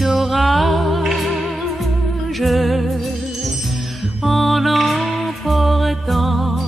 d'orage en emportant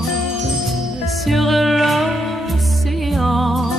sur l'océan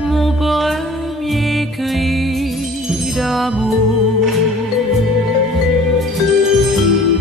mon premier cri d'amour.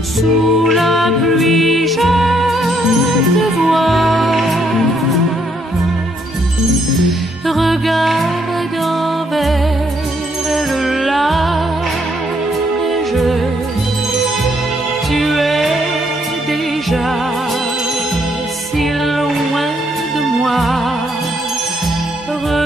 Sous la pluie, je te vois. Regarde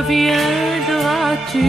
Reviendras-tu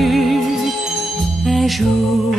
un jour?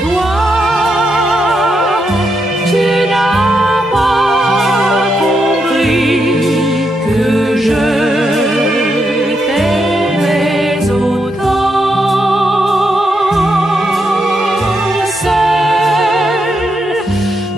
Toi, tu n'as pas compris que je t'aimais autant. Seul,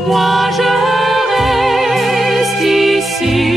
moi je reste ici,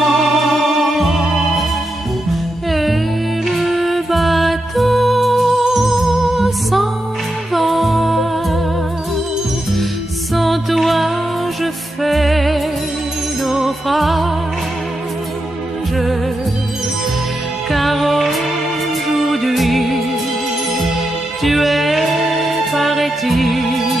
tu es, paraît-il.